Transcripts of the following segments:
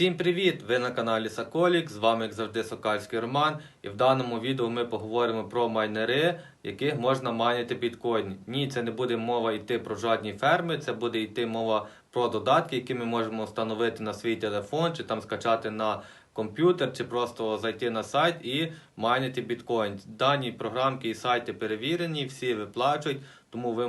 Всім привіт! Ви на каналі Соколік, з вами як завжди Сокальський Роман. І в даному відео ми поговоримо про майнери, яких можна майнити біткоін. Ні, це не буде мова йти про жодні ферми, це буде йти мова про додатки, які ми можемо встановити на свій телефон, чи там скачати на комп'ютер, чи просто зайти на сайт і майнити біткоін. Дані програмки і сайти перевірені, всі виплачують. Тому ви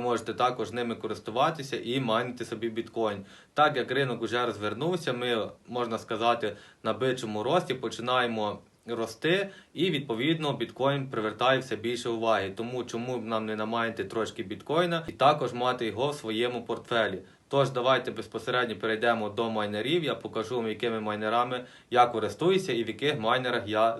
можете також ними користуватися і майнити собі біткоін. Так як ринок вже розвернувся, ми можна сказати на бичому рості починаємо рости, і відповідно біткоін привертає все більше уваги. Тому чому б нам не намайнити трошки біткоїна і також мати його в своєму портфелі. Тож давайте безпосередньо перейдемо до майнерів. Я покажу вам, якими майнерами я користуюся і в яких майнерах я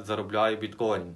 заробляю біткоін.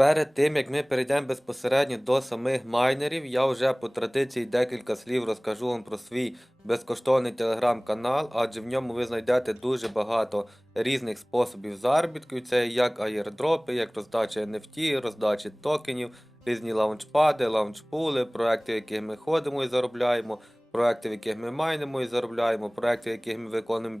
Перед тим як ми перейдемо безпосередньо до самих майнерів, я вже по традиції декілька слів розкажу вам про свій безкоштовний телеграм-канал, адже в ньому ви знайдете дуже багато різних способів заробітку. Це як аєрдропи, як роздача NFT, роздача токенів, різні лаунчпади, лаунчпули, проекти, в яких ми ходимо і заробляємо. Проекти, в яких ми майнимо і заробляємо, проекти, в яких ми виконуємо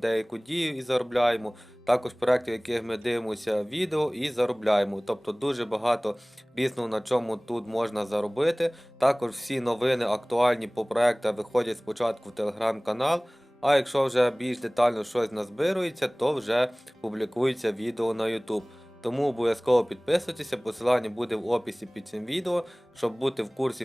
деяку дію і заробляємо, також проекти, в яких ми дивимося відео і заробляємо. Тобто дуже багато різного на чому тут можна заробити. Також всі новини актуальні по проектах виходять спочатку в телеграм-канал. А якщо вже більш детально щось назбирується, то вже публікується відео на YouTube. Тому обов'язково підписуйтеся, посилання буде в описі під цим відео, щоб бути в курсі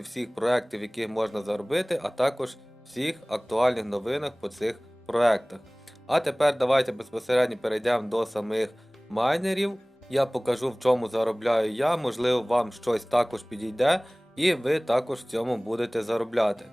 всіх проєктів, яких можна заробити, а також всіх актуальних новинах по цих проєктах. А тепер давайте безпосередньо перейдемо до самих майнерів. Я покажу, в чому заробляю я, можливо, вам щось також підійде, і ви також в цьому будете заробляти.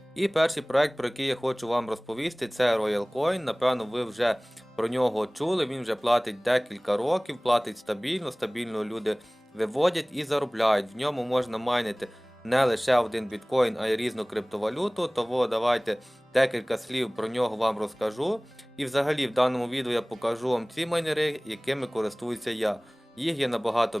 І перший проект, про який я хочу вам розповісти, це Royal Coin. Напевно, ви вже про нього чули. Він вже платить декілька років, платить стабільно, стабільно люди виводять і заробляють. В ньому можна майнити не лише один біткоін, а й різну криптовалюту. Тому давайте декілька слів про нього вам розкажу. І взагалі в даному відео я покажу вам ці майнери, якими користуюся я. Їх є набагато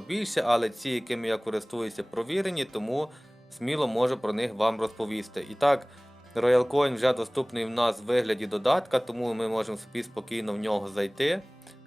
більше, але ці, якими я користуюся, провірені, тому сміло можу про них вам розповісти. І так, Royal Coin вже доступний в нас в вигляді додатка, тому ми можемо собі спокійно в нього зайти.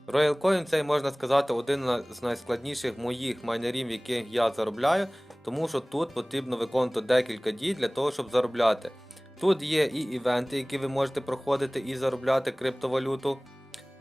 Royal Coin це можна сказати один з найскладніших моїх майнерів, яких я заробляю, тому що тут потрібно виконувати декілька дій для того, щоб заробляти. Тут є і івенти, які ви можете проходити і заробляти криптовалюту.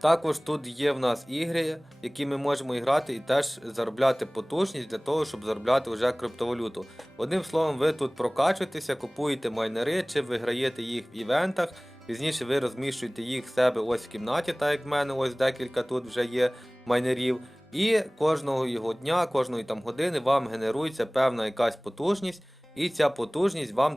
Також тут є в нас ігри, які ми можемо грати і теж заробляти потужність для того, щоб заробляти вже криптовалюту. Одним словом, ви тут прокачуєтеся, купуєте майнери, чи виграєте їх в івентах. Пізніше ви розміщуєте їх в себе ось в кімнаті, так як в мене, ось декілька тут вже є майнерів. І кожного його дня, кожної там години вам генерується певна якась потужність, і ця потужність вам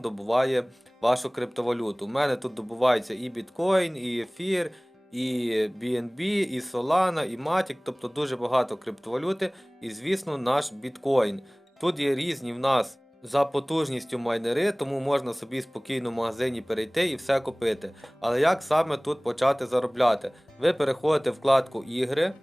добуває вашу криптовалюту. У мене тут добувається і біткоін, і ефір, і BNB, і Solana, і Matic, тобто дуже багато криптовалюти, і, звісно, наш біткоін. Тут є різні в нас за потужністю майнери, тому можна собі спокійно в магазині перейти і все купити. Але як саме тут почати заробляти? Ви переходите в вкладку ігри.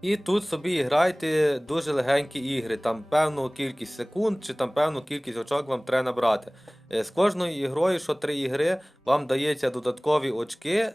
І тут собі грайте дуже легенькі ігри, там певну кількість секунд чи там певну кількість очок вам треба набрати. Е, З кожною ігрою, що три ігри, вам дається додаткові очки,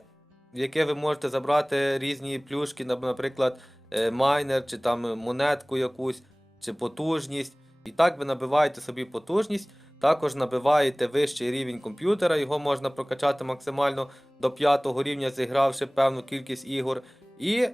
в які ви можете забрати різні плюшки, наприклад, е, майнер, чи там монетку якусь, чи потужність. І так ви набиваєте собі потужність, також набиваєте вищий рівень комп'ютера, його можна прокачати максимально до 5 рівня, зігравши певну кількість ігор. І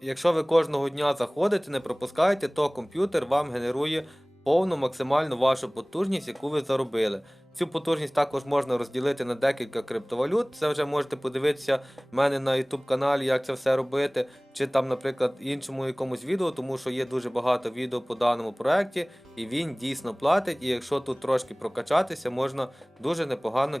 якщо ви кожного дня заходите, не пропускаєте, то комп'ютер вам генерує повну максимальну вашу потужність, яку ви заробили. Цю потужність також можна розділити на декілька криптовалют. Це вже можете подивитися в мене на YouTube каналі, як це все робити, чи там, наприклад, іншому якомусь відео, тому що є дуже багато відео по даному проекті, і він дійсно платить. І якщо тут трошки прокачатися, можна дуже непогано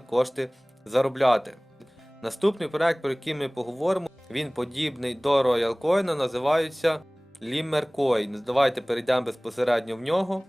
кошти заробляти. Наступний проект, про який ми поговоримо, він подібний до Royal Coin, називається Limmer Coin. Давайте перейдемо безпосередньо в нього.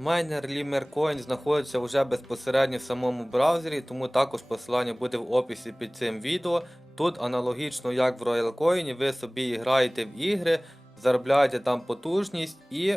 Майнер Limercoin знаходиться вже безпосередньо в самому браузері, тому також посилання буде в описі під цим відео. Тут аналогічно як в Royal Coin, ви собі граєте в ігри, заробляєте там потужність і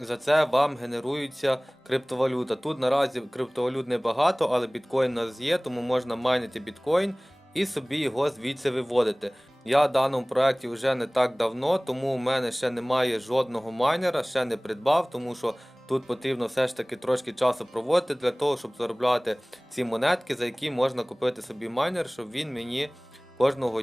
за це вам генерується криптовалюта. Тут наразі криптовалют небагато, але біткоін у нас є, тому можна майнити біткоін і собі його звідси виводите. Я в даному проєкті вже не так давно, тому у мене ще немає жодного майнера, ще не придбав, тому що тут потрібно все ж таки трошки часу проводити для того, щоб заробляти ці монетки, за які можна купити собі майнер, щоб він мені кожного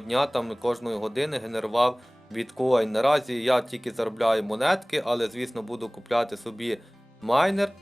дня, там кожної години генерував біткоін. Наразі я тільки заробляю монетки, але звісно буду купляти собі майнер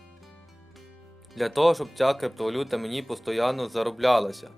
для того, щоб ця криптовалюта мені постійно зароблялася.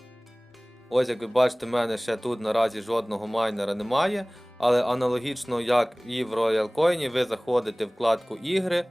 Ось, як ви бачите, в мене ще тут наразі жодного майнера немає. Але аналогічно як і в Royal Coin, ви заходите в вкладку ігри.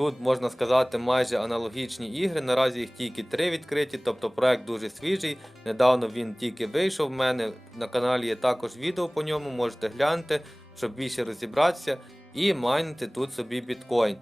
Тут можна сказати майже аналогічні ігри. Наразі їх тільки три відкриті, тобто проект дуже свіжий. Недавно він тільки вийшов. в мене на каналі є також відео по ньому, можете глянути, щоб більше розібратися і майнити тут собі біткоін.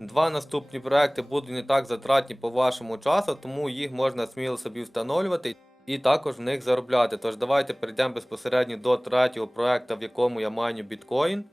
Два наступні проекти будуть не так затратні по вашому часу, тому їх можна сміло собі встановлювати і також в них заробляти. Тож давайте перейдемо безпосередньо до третього проекту, в якому я майню біткоін.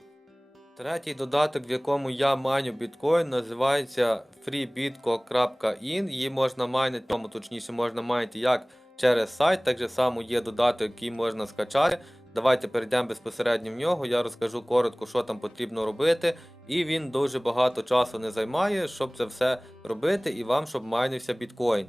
Третій додаток, в якому я майню біткоін, називається freebitco.in. Її можна майнити, тому точніше можна майнити як через сайт, так же само є додаток, який можна скачати. Давайте перейдемо безпосередньо в нього. Я розкажу коротко, що там потрібно робити. І він дуже багато часу не займає, щоб це все робити, і вам, щоб майнився біткоін.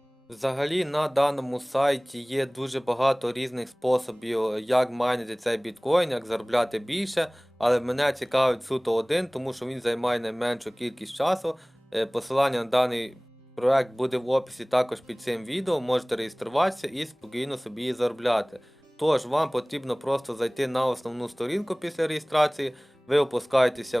Взагалі на даному сайті є дуже багато різних способів, як майнити цей біткоін, як заробляти більше. Але мене цікавить суто один, тому що він займає найменшу кількість часу. Е, Посилання на даний проект буде в описі також під цим відео. Можете реєструватися і спокійно собі її заробляти. Тож вам потрібно просто зайти на основну сторінку після реєстрації, ви опускаєтеся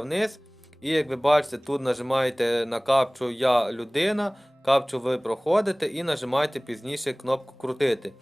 вниз. І як ви бачите, тут нажимаєте на капчу Я людина, капчу ви проходите і нажимаєте пізніше кнопку крутити.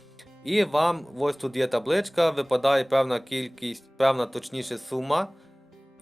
І вам ось тут є табличка, випадає певна кількість, певна точніше сума.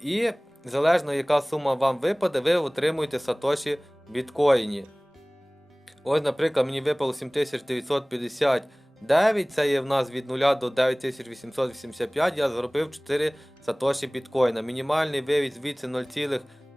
І залежно яка сума вам випаде, ви отримуєте сатоші біткоїні. Ось, наприклад, мені випало 7959, це є в нас від 0 до 9885, я заробив 4 сатоші біткоїна. Мінімальний вивід звідси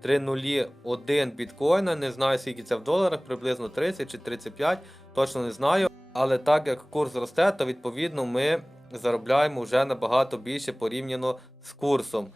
0,301 біткоїна. Не знаю, скільки це в доларах, приблизно 30 чи 35, точно не знаю. Але так як курс росте, то відповідно ми заробляємо вже набагато більше порівняно з курсом.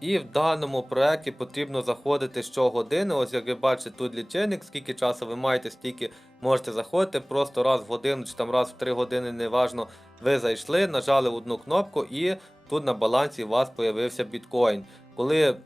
І в даному проєкті потрібно заходити щогодини. Ось як ви бачите, тут лічильник, скільки часу ви маєте, стільки можете заходити. Просто раз в годину чи там раз в 3 години, неважно, ви зайшли, нажали одну кнопку і тут на балансі у вас з'явився біткоін. Коли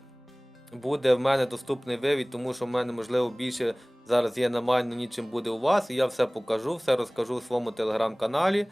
буде в мене доступний вивід, тому що в мене можливо більше зараз є на майну, нічим буде у вас, і я все покажу, все розкажу у своєму телеграм-каналі.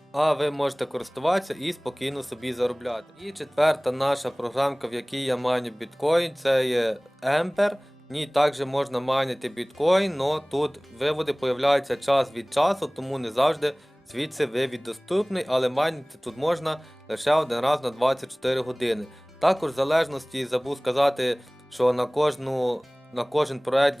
А ви можете користуватися і спокійно собі заробляти. І четверта наша програмка, в якій я майню біткоін, це є Emper. В ній також можна майнити біткоін, але тут виводи появляються час від часу, тому не завжди звідси вивід доступний, але майнити тут можна лише один раз на 24 години. Також в залежності забув сказати, що на кожну. На кожен проект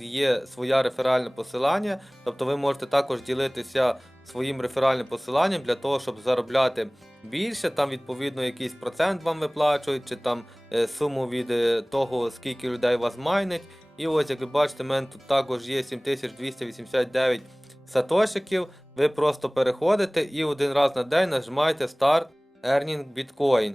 є своє реферальне посилання, тобто ви можете також ділитися своїм реферальним посиланням для того, щоб заробляти більше. Там відповідно якийсь процент вам виплачують, чи там е, суму від е, того, скільки людей вас майнить. І ось, як ви бачите, в мене тут також є 7289 сатошиків. Ви просто переходите і один раз на день нажимаєте Start Earning Bitcoin.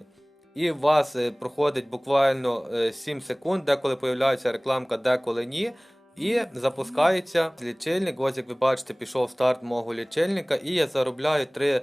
І у вас е, проходить буквально е, 7 секунд, деколи появляється рекламка, деколи ні. І запускається лічильник. Ось як ви бачите, пішов старт мого лічильника, і я заробляю 3,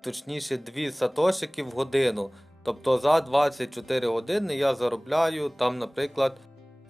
точніше 2 сатошики в годину. Тобто за 24 години я заробляю там, наприклад,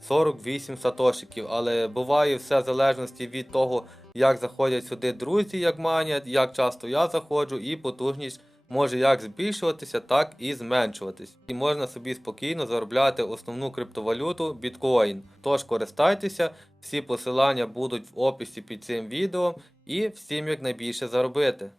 48 сатошиків. Але буває все в залежності від того, як заходять сюди друзі, як манять, як часто я заходжу, і потужність може як збільшуватися, так і зменшуватись. І можна собі спокійно заробляти основну криптовалюту біткоін. Тож користайтеся, всі посилання будуть в описі під цим відео і всім якнайбільше заробити.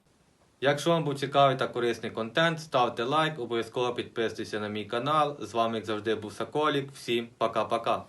Якщо вам був цікавий та корисний контент, ставте лайк, обов'язково підписуйтесь на мій канал. З вами, як завжди, був Соколік. Всім пока-пока.